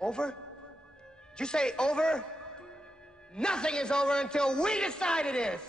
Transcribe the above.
over? Did you say over? Nothing is over until we decide it is.